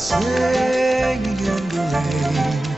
singing in the rain.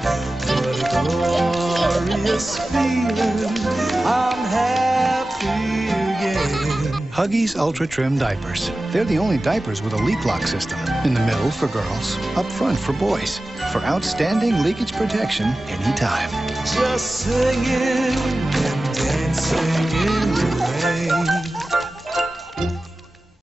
What a glorious feeling. I'm happy again. Huggies Ultra Trim Diapers. They're the only diapers with a leak lock system. In the middle for girls, up front for boys. For outstanding leakage protection anytime. Just singing and dancing